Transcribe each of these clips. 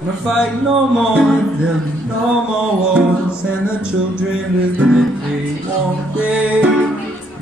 Gonna fight no more, be no more wars, and the children will play one day,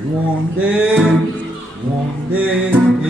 one day, one day, one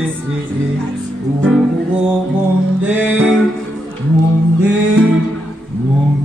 day, one day,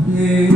one day.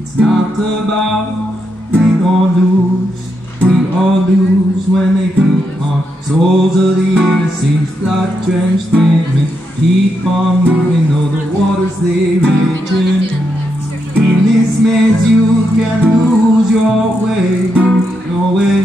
It's not about we or lose, all lose when they keep on. Souls of the innocent, blood drenched women keep on moving, though the waters they raging. In this maze you can lose your way, no way.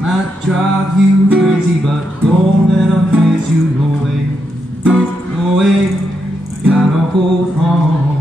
Might drive you crazy, but don't let them phase you, no way, no way. Gotta hold on.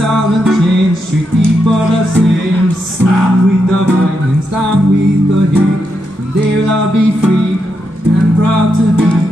All on chain street, people the same. Stop with the violence, stop with the hate. And they will all be free and proud to be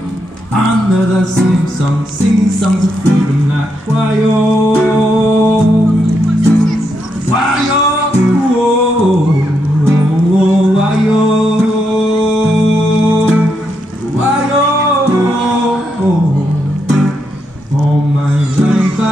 under the same song, singing songs of freedom like why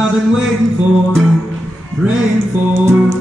I've been waiting for, praying for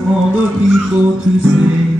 all the people to say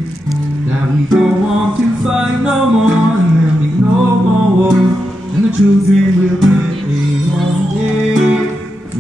that we don't want to fight no more, and there'll be no more war, and the children will play one day,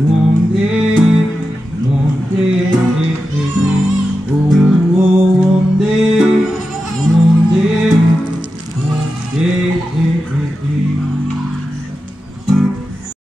one day, one day, oh, oh one day, one day, one day.